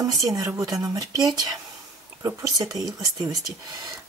Самостійна робота номер 5 Пропорція та її властивості.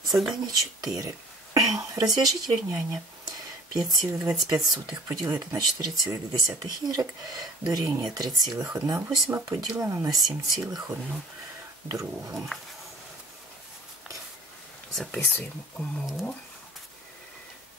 Завдання 4. Розв'яжіть рівняння 5,25 поділити на 4,2 y дорівнює 3,1 поділено на 7,1. Записуємо умову.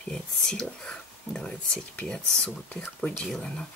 5,25 поділено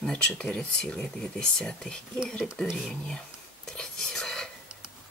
на 4,2 y дорівнює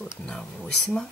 3,1 восьма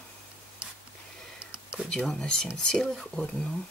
поділено на 7,1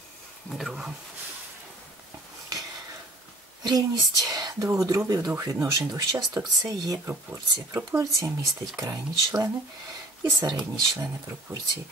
другу. Рівність двох дробів, двох відношень, двох часток це є пропорція. Пропорція містить крайні члени і середні члени пропорції.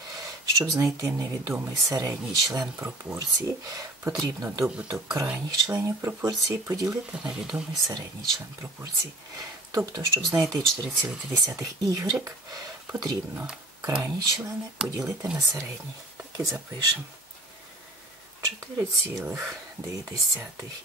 Щоб знайти невідомий середній член пропорції, потрібно добуток крайніх членів пропорції поділити на відомий середній член пропорції. Тобто, щоб знайти 4,2 y, потрібно крайні члени поділити на середні. Так і запишемо. 4,2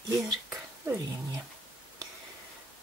y дорівнює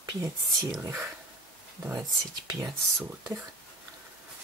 5,25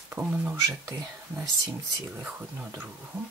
помножити на 7,1 другу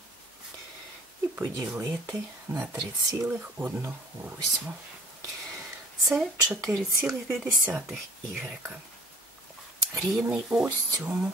і поділити на 3,1 восьму. Це 4,2 y. Рівний ось цьому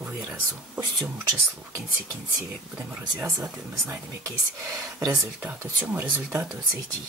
виразу, ось цьому числу в кінці кінців, як будемо розв'язувати, ми знайдемо якийсь результат. У цьому результату цих дій.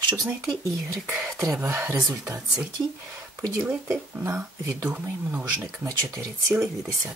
Щоб знайти y, треба результат цих дій поділити на відомий множник на 4,2.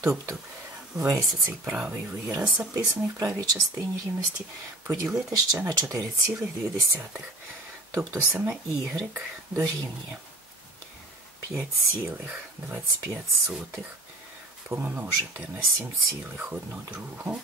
Тобто весь цей правий вираз, записаний в правій частині рівності, поділити ще на 4,2. Тобто саме y дорівнює 5,25 помножити на 7,1 другу,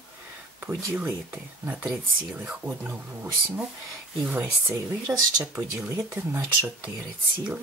поділити на 3,1 восьму і весь цей вираз ще поділити на 4,2.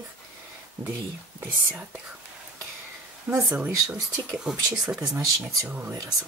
Нас залишилось тільки обчислити значення цього виразу.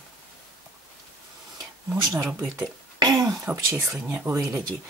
Можна робити обчислення у вигляді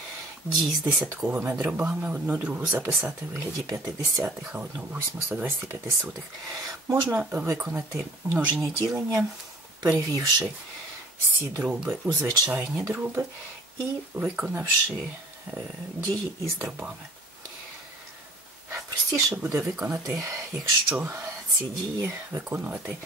дій з десятковими дробами, одну другу записати у вигляді 50, а одну восьму 125 сотих. Можна виконати множення ділення, перевівши всі дроби у звичайні дроби і виконавши дії із дробами. Простіше буде виконати, якщо ці дії виконувати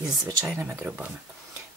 із звичайними дробами.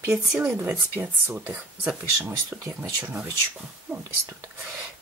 5,25 запишемось тут, як на чорновичку. Ну, десь тут.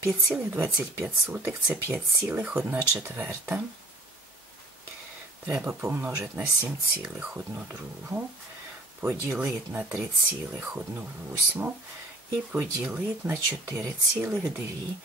5,25 це 5,1 четверта. Треба помножити на 7,1 другу, поділити на 3,1 восьму і поділити на 4,2.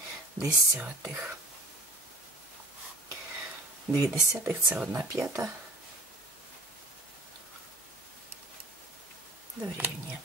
2 десятих це 1 п'ята. Дорівнює.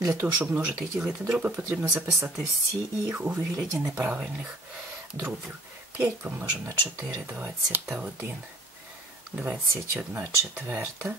Для того, щоб множити і ділити дроби, потрібно записати всі їх у вигляді неправильних дробів. 5 помножимо на 4, 20 та 1, 21 четверта.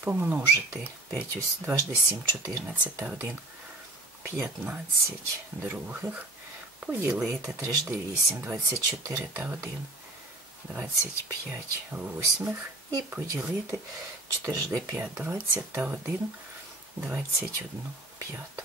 Помножити 5, 2 7, 14 та 1, 15 других. Поділити 3 8, 24 та 1, 25 восьмих. І поділити 4 5, 20 та 1, 21 п'яту.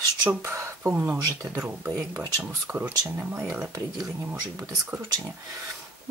Щоб помножити дроби, як бачимо, скорочень немає, але при діленні можуть бути скорочення.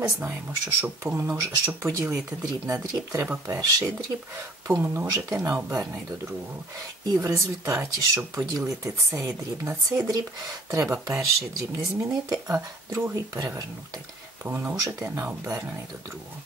Ми знаємо, що щоб помнож... щоб поділити дріб на дріб, треба перший дріб помножити на оберний до другого. І в результаті, щоб поділити цей дріб на цей дріб, треба перший дріб не змінити, а другий перевернути, помножити на обернений до другого.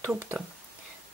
Тобто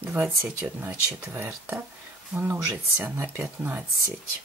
21 четверта множиться на 15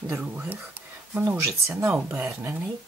других, множиться на обернений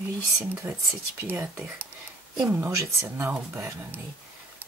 8 25 і множиться на обернений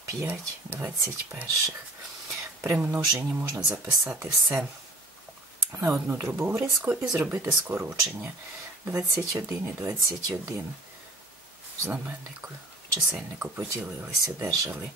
5 21. При множенні можна записати все на одну дробову риску і зробити скорочення. 21 і 21 в знаменнику, в чисельнику поділилися, одержали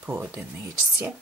по одиничці.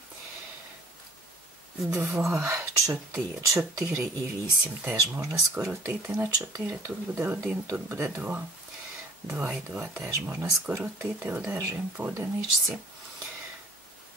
2, 4, 4 і 8 теж можна скоротити на 4, тут буде 1, тут буде 2. 2 і 2 теж можна скоротити, одержуємо по одиничці.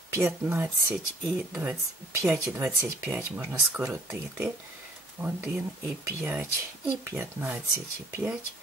15 і 20, 5 і 25 можна скоротити. 1 і 5 і 15 і 5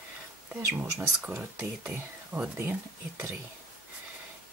теж можна скоротити 1 і 3.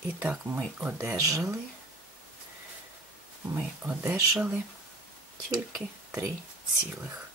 І так ми одержали, ми одержали тільки 3 цілих.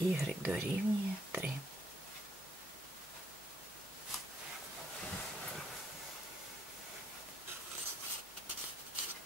Y дорівнює 3.